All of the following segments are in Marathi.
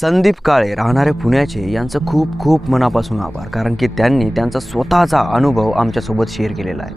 संदीप काळे राहणारे पुण्याचे यांचं खूप खूप मनापासून आभार. कारण की त्यांनी त्यांचा स्वतःचा अनुभव आमच्यासोबत शेअर केलेला आहे.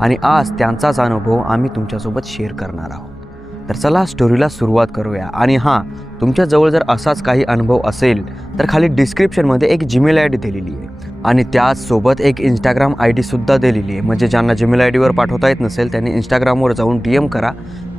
आणि आज त्यांचाच अनुभव आम्ही तुमच्यासोबत शेअर करणार आहोत. तर चला स्टोरीला सुरुवात करूया. आणि हां तुमच्याजवळ जर असाच काही अनुभव असेल तर खाली डिस्क्रिप्शनमध्ये एक जीमेल आय डी दिलेली आहे. आणि त्याचसोबत एक इंस्टाग्राम आय डीसुद्धा दिलेली आहे. म्हणजे ज्यांना जीमेल आय डीवर पाठवता येत नसेल त्यांनी इंस्टाग्रामवर जाऊन डी एम करा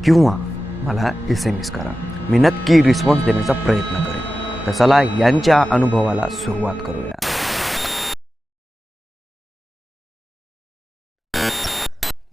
किंवा मला एस एम एस करा. मी नक्की रिस्पॉन्स देण्याचा प्रयत्न करेन. तर चला यांच्या अनुभवाला सुरुवात करूया.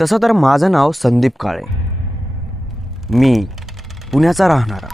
तसं तर माझं नाव संदीप काळे. मी पुण्याचा राहणारा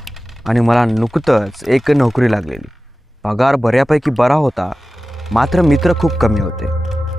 आणि मला नुकतंच एक नोकरी लागलेली. पगार बऱ्यापैकी बरा होता मात्र मित्र खूप कमी होते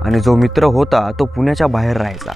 आणि जो मित्र होता तो पुण्याच्या बाहेर राहायचा.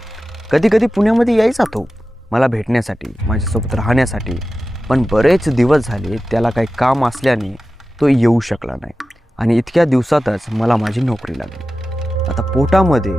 कधी कधी पुण्यामध्ये यायचा तो मला भेटण्यासाठी माझ्यासोबत राहण्यासाठी. पण बरेच दिवस झाले त्याला काही काम असल्याने तो येऊ शकला नाही. आणि इतक्या दिवसातच मला माझी नोकरी लागली. आता पोटामध्ये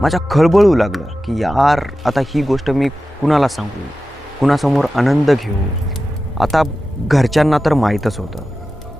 माझ्या खळबळू लागलं की यार आता ही गोष्ट मी कुणाला सांगू? कुणासमोर आनंद घेऊ? आता घरच्यांना तर माहीतच होतं.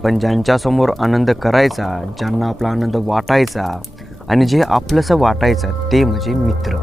पण ज्यांच्यासमोर आनंद करायचा ज्यांना आपला आनंद वाटायचा आणि जे आपलंसं वाटायचं ते म्हणजे मित्र.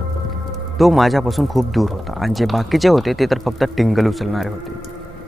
तो माझ्यापासून खूप दूर होता आणि जे बाकीचे होते ते तर फक्त टिंगल उचलणारे होते.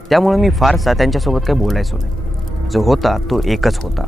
त्यामुळे मी फारसा त्यांच्यासोबत काही बोलायचो नाही. जो होता तो एकच होता.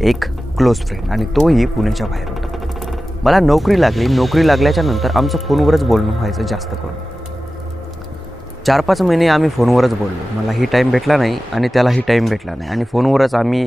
एक क्लोज फ्रेंड आणि तोही पुण्याच्या बाहेर होता. मला नोकरी लागली नोकरी लागल्याच्या नंतर आमचं फोनवरच बोलणं व्हायचं जास्त करून. चार पाच महिने आम्ही फोनवरच बोललो. मलाही टाईम भेटला नाही आणि त्यालाही टाईम भेटला नाही. आणि फोनवरच आम्ही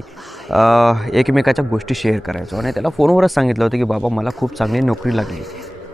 एकमेकाच्या गोष्टी शेअर करायचो. आणि त्याला फोनवरच सांगितलं होतं की बाबा मला खूप चांगली नोकरी लागली.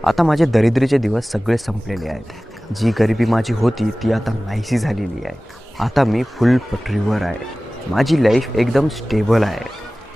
आता माझे दरिद्रीचे दिवस सगळे संपलेले आहेत. जी गरिबी माझी होती ती आता नाहीशी झालेली आहे. आता मी फुल पटरीवर आहे. माझी लाईफ एकदम स्टेबल आहे.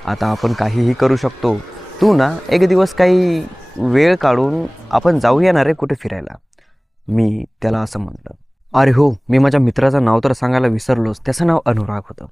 आता आपण काहीही करू शकतो. तू ना एक दिवस काही वेळ काढून आपण जाऊया ना रे कुठे फिरायला? मी त्याला असं म्हटलं अरे हो मी माझ्या मित्राचं नाव तर सांगायला विसरलोच. त्याचं नाव अनुराग होतं.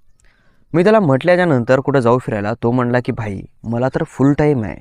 मी त्याला म्हटल्याच्या नंतर कुठं जाऊ फिरायला तो म्हणला की भाई मला तर फुल टाईम आहे.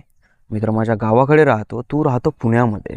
मी तर माझ्या गावाकडे राहतो तू राहतो पुण्यामध्ये.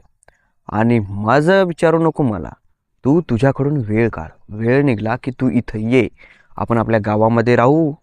आणि माझं विचारू नको मला. तू तुझ्याकडून वेळ काढ. वेळ निघला की तू इथं ये. आपण आपल्या गावामध्ये राहू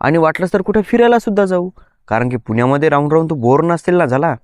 आणि वाटलंच तर कुठं फिरायलासुद्धा जाऊ. कारण की पुण्यामध्ये राहून राहून तू बोर नसतील ना झाला.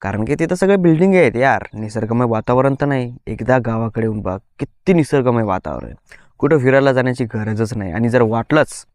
कारण की तिथं सगळे बिल्डिंग आहेत यार. निसर्गमय वातावरण तर नाही. एकदा गावाकडे येऊन बघ किती निसर्गमय वातावरण आहे. कुठं फिरायला जाण्याची गरजच नाही. आणि जर वाटलंच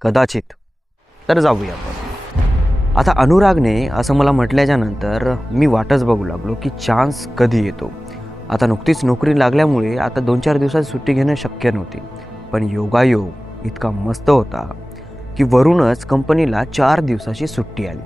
कदाचित तर जाऊया आपण. आता अनुरागने असं मला म्हटल्याच्यानंतर मी वाटच बघू लागलो की चान्स कधी येतो. आता नुकतीच नोकरी लागल्यामुळे आता दोन चार दिवसात सुट्टी घेणं शक्य नव्हती. पण योगायोग इतका मस्त होता की वरूनच कंपनीला चार दिवसाची सुट्टी आली.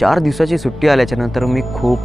चार दिवसाची सुट्टी आल्याच्यानंतर मी खूप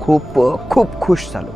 खूप खूप खुश झालो.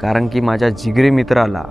कारण की माझ्या जिगरी मित्राला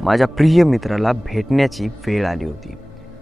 माझ्या प्रिय मित्राला भेटण्याची वेळ आली होती.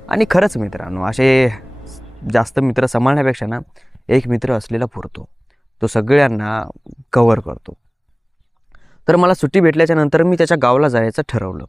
आणि खरंच मित्रांनो असे जास्त मित्र सांभाळण्यापेक्षा ना एक मित्र असलेला पुरतो. तो सगळ्यांना कवर करतो. तर मला सुट्टी भेटल्याच्या नंतर मी त्याच्या गावाला जायचं ठरवलं.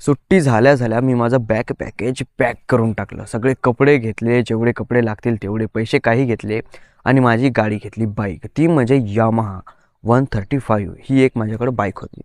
सुट्टी झाल्या झाल्या मी माझं बॅक पॅकेज पॅक करून टाकलं. सगळे कपडे घेतले जेवढे कपडे लागतील तेवढे पैसे काही घेतले आणि माझी गाडी घेतली बाईक ती म्हणजे यामहा वन थर्टी फाईव्ह ही एक माझ्याकडं बाईक होती.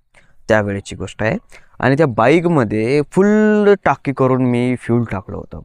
त्यावेळेची गोष्ट आहे. आणि त्या बाईकमध्ये फुल टाकी करून मी फ्यूल टाकलं होतं.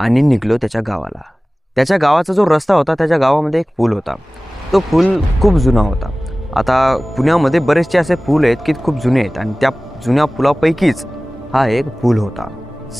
आणि निघलो त्याच्या गावाला. त्याच्या गावाचा जो रस्ता होता त्याच्या गावामध्ये एक पूल होता. तो पूल खूप जुना होता. आता पुण्यामध्ये बरेचसे असे पूल आहेत की खूप जुने आहेत. आणि त्या जुन्या पुलापैकीच हा एक पूल होता.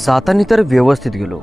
जाताना तर व्यवस्थित गेलो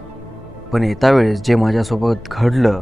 पण येता वेळेस जे माझ्यासोबत घडलं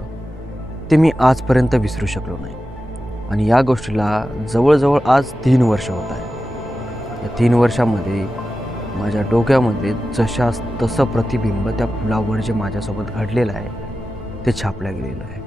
ते मी आजपर्यंत विसरू शकलो नाही. आणि या गोष्टीला जवळजवळ आज तीन वर्ष होत आहे या तीन वर्षामध्ये माझ्या डोक्यामध्ये जशास तसं प्रतिबिंब त्या पुलावर जे माझ्यासोबत घडलेलं आहे ते छापलं गेलेलं आहे.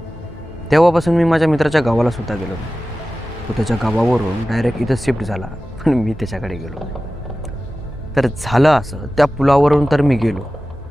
तेव्हापासून मी माझ्या मित्राच्या गावाला सुद्धा गेलो नाही. तो त्याच्या गावावरून डायरेक्ट इथं शिफ्ट झाला पण मी त्याच्याकडे गेलो नाही. तर झालं असं. त्या पुलावरून तर मी गेलो.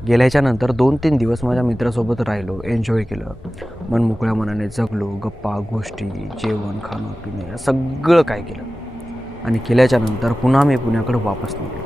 गेल्याच्यानंतर दोन तीन दिवस माझ्या मित्रासोबत राहिलो. एन्जॉय केलं. मन मोकळ्या मनाने जगलो. गप्पा गोष्टी जेवण खाणं पिणं सगळं काय केलं. आणि केल्याच्यानंतर पुन्हा मी पुण्याकडे वापस निघलो.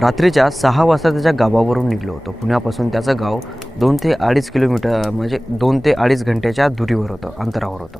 रात्रीच्या सहा वाजता त्याच्या गावावरून निघलो होतो. पुण्यापासून त्याचं गाव दोन ते अडीच किलोमीटर म्हणजे दोन ते अडीच घंट्याच्या दुरीवर होतं अंतरावर होतं.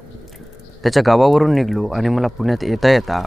त्याच्या गावावरून निघलो आणि मला पुण्यात येता येता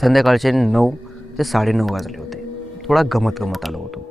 संध्याकाळचे नऊ ते साडेनऊ वाजले होते. थोडा गमत गमत आलो होतो.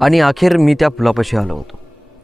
आणि अखेर मी त्या पुलापाशी आलो होतो.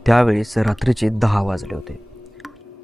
त्यावेळेस रात्रीचे दहा वाजले होते.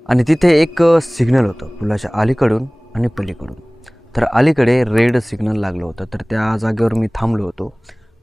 आणि तिथे एक सिग्नल होतं पुलाच्या अलीकडून आणि पलीकडून. तर अलीकडे रेड सिग्नल लागलं होतं. तर त्या जागेवर मी थांबलो होतो.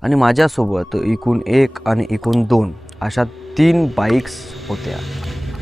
आणि माझ्यासोबत एकूण एक आणि एकूण दोन अशा तीन बाईक्स होत्या.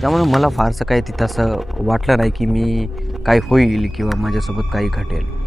त्यामुळे मला फारसं काही तिथं असं वाटलं नाही की मी काय होईल किंवा माझ्यासोबत काही घटेल.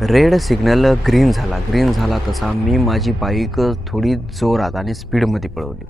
रेड सिग्नल ग्रीन झाला. ग्रीन झाला तसा मी माझी बाईक थोडी जोरात आणि स्पीडमध्ये पळवली.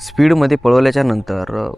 स्पीडमध्ये पळवल्याच्या नंतर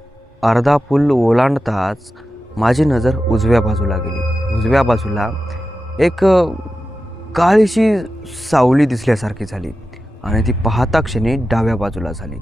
अर्धा पूल ओलांडताच माझी नजर उजव्या बाजूला गेली. उजव्या बाजूला एक काळीशी सावली दिसल्यासारखी झाली आणि ती पाहता क्षणी डाव्या बाजूला झाली.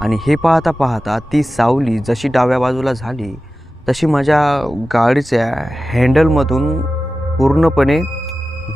आणि हे पाहता पाहता ती सावली जशी डाव्या बाजूला झाली तशी माझ्या गाडीच्या हँडलमधून पूर्णपणे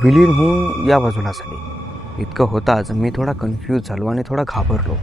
विलीन होऊन या बाजूला झाली इतकं होताच मी थोडा कन्फ्यूज झालो आणि थोडा घाबरलो.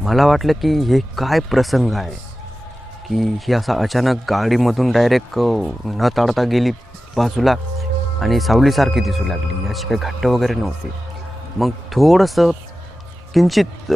मला वाटलं की हे काय प्रसंग आहे? की ही असा अचानक गाडीमधून डायरेक्ट न ताडता गेली बाजूला आणि सावलीसारखी दिसू लागली. अशी काही घट्ट वगैरे नव्हती. मग थोडंसं किंचित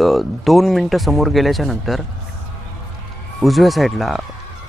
दोन मिनटं समोर गेल्याच्यानंतर उजव्या साईडला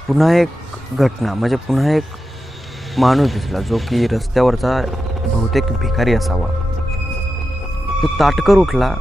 पुन्हा एक घटना म्हणजे पुन्हा एक माणूस दिसला जो की रस्त्यावरचा बहुतेक भिकारी असावा. तो ताटकर उठला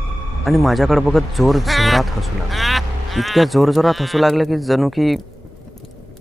आणि माझ्याकडे बघत जोर जोरात हसू लागला. इतक्या जोर जोरात हसू लागलं की जणू की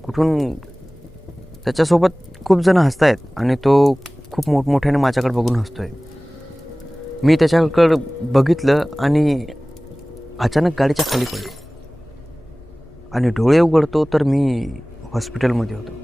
कुठून त्याच्यासोबत खूप जण हसतायत आणि तो खूप मोठमोठ्याने माझ्याकडे बघून हसतोय. मी त्याच्याकडं बघितलं आणि अचानक गाडीच्या खाली पडलो. आणि डोळे उघडतो तर मी हॉस्पिटलमध्ये होतो.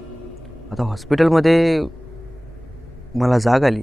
आता हॉस्पिटलमध्ये मला जाग आली.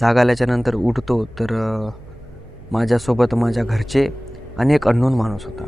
जाग आल्याच्यानंतर उठतो तर माझ्यासोबत माझ्या घरचे आणि एक अननोन माणूस होता.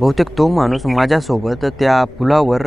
बहुतेक तो माणूस माझ्यासोबत त्या पुलावर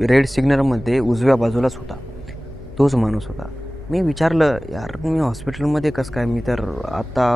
रेड सिग्नलमध्ये उजव्या बाजूलाच होता. तोच माणूस होता. मी विचारलं यार मी हॉस्पिटलमध्ये कसं काय? मी तर आत्ता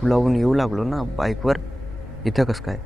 पुलावून येऊ लागलो ना बाईकवर. इथं कसं काय?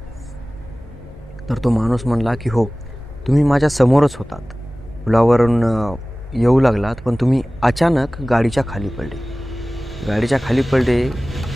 तर तो माणूस म्हणला की हो तुम्ही माझ्या समोरच होतात. पुलावरून येऊ लागलात पण तुम्ही अचानक गाडीच्या खाली पडले. गाडीच्या खाली पडले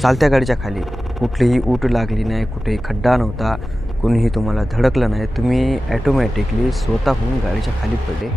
चालत्या गाडीच्या खाली. कुठलीही ऊट लागली नाही कुठेही खड्डा नव्हता कोणीही तुम्हाला धडकलं नाही. तुम्ही ॲटोमॅटिकली स्वतःहून गाडीच्या खाली पडले.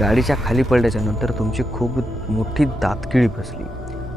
गाडीच्या खाली पडल्याच्यानंतर तुमची खूप मोठी दातकिळी बसली.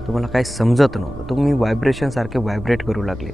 तुम्हाला काही समजत नव्हतं. तुम्ही व्हायब्रेशनसारखे व्हायब्रेट करू लागले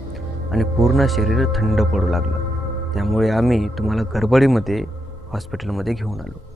आणि पूर्ण शरीर थंड पडू लागलं. त्यामुळे आम्ही तुम्हाला गडबडीमध्ये हॉस्पिटलमध्ये घेऊन आलो.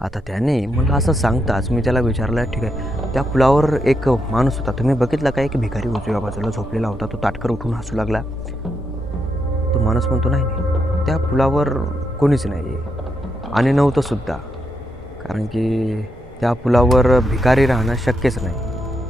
आता त्याने मला असं सांगताच मी त्याला विचारलं ठीक आहे त्या पुलावर एक माणूस होता. तुम्ही बघितला का? एक भिकारी उजव्या बाजूला झोपलेला होता. तो ताटकर उठून हसू लागला. तो माणूस म्हणतो नाही नाही. त्या पुलावर कोणीच नाही आहे आणि नव्हतं सुद्धा. कारण की त्या पुलावर भिकारी राहणं शक्यच नाही.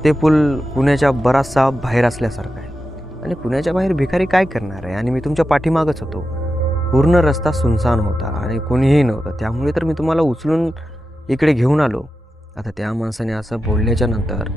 ते पूल पुण्याच्या बराचसा बाहेर असल्यासारखं आहे. आणि पुण्याच्या बाहेर भिकारी काय करणार आहे? आणि मी तुमच्या पाठीमागच होतो. पूर्ण रस्ता सुनसान होता आणि कोणीही नव्हतं. त्यामुळे तर मी तुम्हाला उचलून इकडे घेऊन आलो. आता त्या माणसाने असं बोलल्याच्या नंतर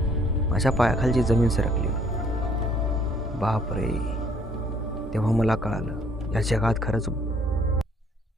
माझ्या पायाखालची जमीन सरकली. बापरे! तेव्हा मला कळालं या जगात खरंच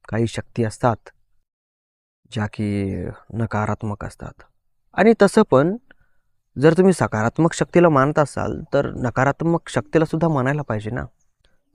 काही शक्ती असतात ज्या की नकारात्मक असतात. आणि तसं पण जर तुम्ही सकारात्मक शक्तीला मानत असाल तर नकारात्मक शक्तीला सुद्धा मानायला पाहिजे ना?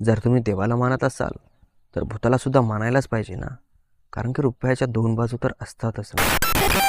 जर तुम्ही देवाला मानत असाल तर भूताला सुद्धा मानायलाच पाहिजे ना? कारण की रुपयाच्या दोन बाजू तर असतातच ना.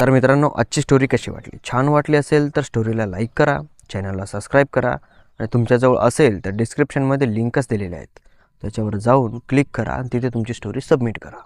तर मित्रांनो आजची स्टोरी कशी वाटली? छान वाटली असेल तर स्टोरीला लाईक करा चॅनलला सबस्क्राईब करा आणि तुमच्याजवळ असेल तर डिस्क्रिप्शनमध्ये लिंकच दिलेले आहेत. त्याच्यावर जाऊन क्लिक करा आणि तिथे तुमची स्टोरी सबमिट करा.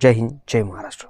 जय हिंद जय महाराष्ट्र.